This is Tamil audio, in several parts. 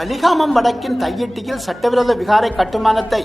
வலிகாமம் வடக்கின் தையிட்டியில் சட்டவிரோத விகாரை கட்டுமானத்தை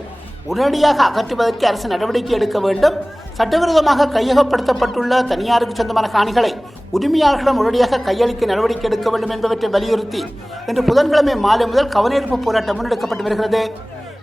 உடனடியாக அகற்றுவதற்கு அரசு நடவடிக்கை எடுக்க வேண்டும். சட்டவிரோதமாக கையகப்படுத்தப்பட்டுள்ள தனியாருக்கு சொந்தமான காணிகளை உரிமையாளர்களிடம் உடனடியாக கையளிக்க நடவடிக்கை எடுக்க வேண்டும் என்பவற்றை வலியுறுத்தி இன்று புதன்கிழமை மாலை முதல் கவனீர்ப்பு போராட்டம் முன்னெடுக்கப்பட்டு வருகிறது.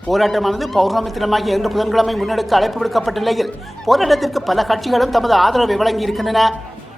போராட்டமானது பௌர்ணமி தினமாகிய இன்று புதன்கிழமை முன்னெடுக்க அழைப்பு விடுக்கப்பட்ட நிலையில் போராட்டத்திற்கு பல கட்சிகளும் தமது ஆதரவை வழங்கி இருக்கின்றன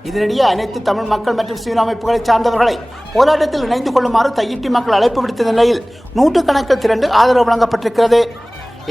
இதனிடையே அனைத்து தமிழ் மக்கள் மற்றும் சிவன அமைப்புகளை சார்ந்தவர்களை போராட்டத்தில் இணைந்து கொள்ளுமாறு தையிட்டி மக்கள் அழைப்பு விடுத்த நிலையில் நூற்றுக்கணக்கில் திரண்டு ஆதரவு வழங்கப்பட்டிருக்கிறது.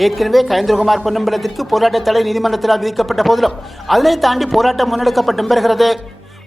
ஏற்கனவே கயந்திரகுமார் பொன்னம்பலத்திற்கு போராட்ட தடை நீதிமன்றத்தினால் விதிக்கப்பட்ட போதிலும் அதனை தாண்டி போராட்டம் முன்னெடுக்கப்பட்டு வருகிறது.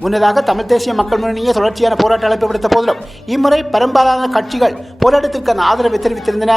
முன்னதாக தமிழ் தேசிய மக்கள் முன்னணியை தொடர்ச்சியான போராட்ட அழைப்பு விடுத்த போதிலும் இம்முறை பெரும்பாலான கட்சிகள் போராட்டத்திற்கான ஆதரவை தெரிவித்திருந்தன.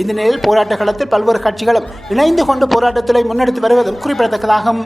இந்த நிலையில் போராட்ட களத்தில் பல்வேறு கட்சிகளும் இணைந்து கொண்டு போராட்டத்தை முன்னெடுத்து வருவதும் குறிப்பிடத்தக்கதாகும்.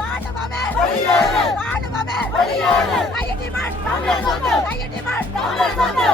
ராணுவமே வெளியேறு ராணுவமே வெளியேறு கையடிமான் தமிழர் சொத்து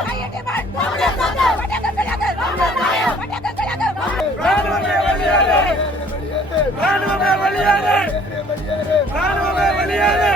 கையடிமான் ராணுவமே வெளியேறு. ராணுவமே வெளியேறு.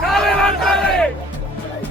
காலை வார்த்தாலே.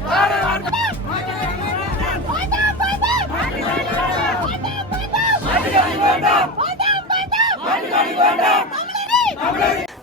காலை வார்த்தாலே